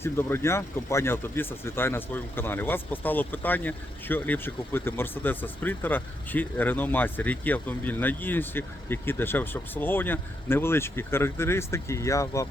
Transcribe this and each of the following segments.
Всім доброго дня, компанія Автобіса вітає на своєму каналі. У вас постало питання, що ліпше купити Мерседеса Спринтера чи Renault Master, які автомобіль надійніші, які дешевше обслуговування, невеличкі характеристики, я вам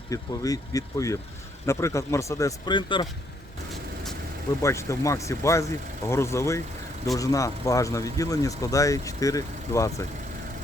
відповім. Наприклад, Mercedes Sprinter, ви бачите в Максі базі, грузовий, довжина багажного відділення складає 4,20.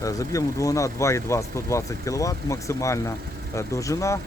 Е, Заб'ємо двигуна 2,2 120 кВт, максимальна е, довжина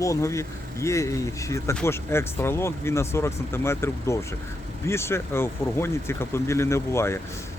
лонгові. Є ще також екстра лонг, він на 40 см довше. Більше е, в фургоні цих автомобілів не буває.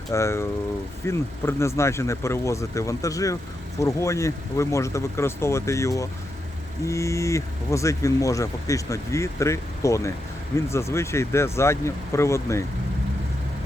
Е, Він предназначений перевозити вантажі в фургоні, ви можете використовувати його. І возить він може фактично 2-3 тони. Він зазвичай йде задньоприводний.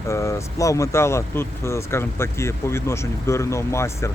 Е, Сплав метала тут, е, скажімо такі, по відношенню до Renault Master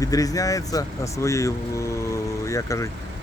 відрізняється е, своєю, е, як кажуть, е,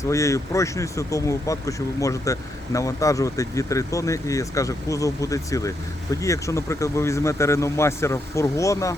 своєю прочністю в тому випадку, що ви можете навантажувати 2-3 тони і, скаже, кузов буде цілий. Тоді, якщо, наприклад, ви візьмете Master фургона,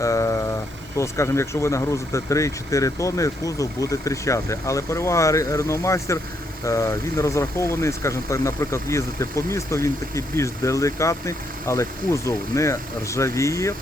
е, то, скажімо, якщо ви нагрузите 3-4 тони, кузов буде тріщати. Але перевага Ре- Renault Master, е, він розрахований, скажімо так, наприклад, їздити по місту, він такий більш делікатний, але кузов не ржавіє.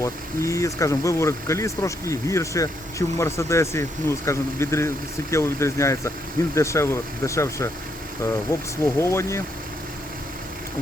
От. І, скажімо, виворот коліс трошки гірше, ніж в Мерседесі, ну, скажімо, відрі... суттєво відрізняється. Він дешево, дешевше е, в обслуговуванні.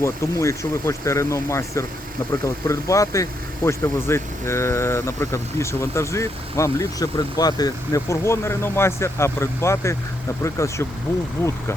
От, тому, якщо ви хочете Renault Master, наприклад, придбати, хочете возити, е, наприклад, більше вантажі, вам ліпше придбати не фургон Renault Master, а придбати, наприклад, щоб був будка.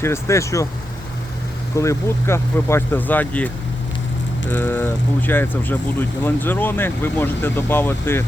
Через те, що коли будка, ви бачите, ззаді получається, вже будуть лонжерони, ви можете додати е,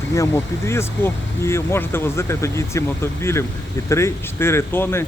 пневмопідвіску і можете возити тоді цим автомобілем і 3-4 тони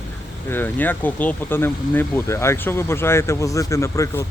е, ніякого клопоту не, буде. А якщо ви бажаєте возити, наприклад,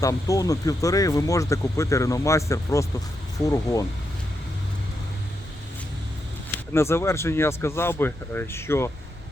там тонну, півтори, ви можете купити Master просто фургон. На завершення я сказав би, е, що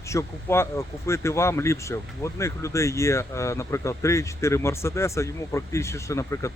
що е, купити вам ліпше. В одних людей є, е, наприклад, 3-4 Мерседеса, йому практичніше, наприклад,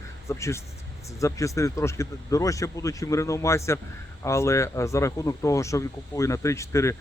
запчастини трошки дорожче будуть, ніж Renault Master, але е, за рахунок того, що він купує на 3-4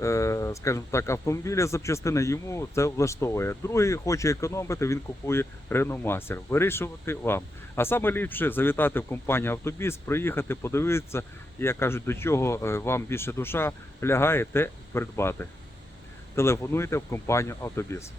е, скажімо так, автомобіля запчастини, йому це влаштовує. Другий хоче економити, він купує Renault Master. Вирішувати вам. А саме ліпше завітати в компанію Автобіс, приїхати, подивитися, як кажуть, до чого вам більше душа лягає, те придбати. Телефонуйте в компанію Автобіс.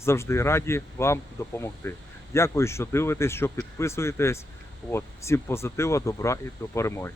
Завжди раді вам допомогти. Дякую, що дивитесь, що підписуєтесь. От, всім позитива, добра і до перемоги.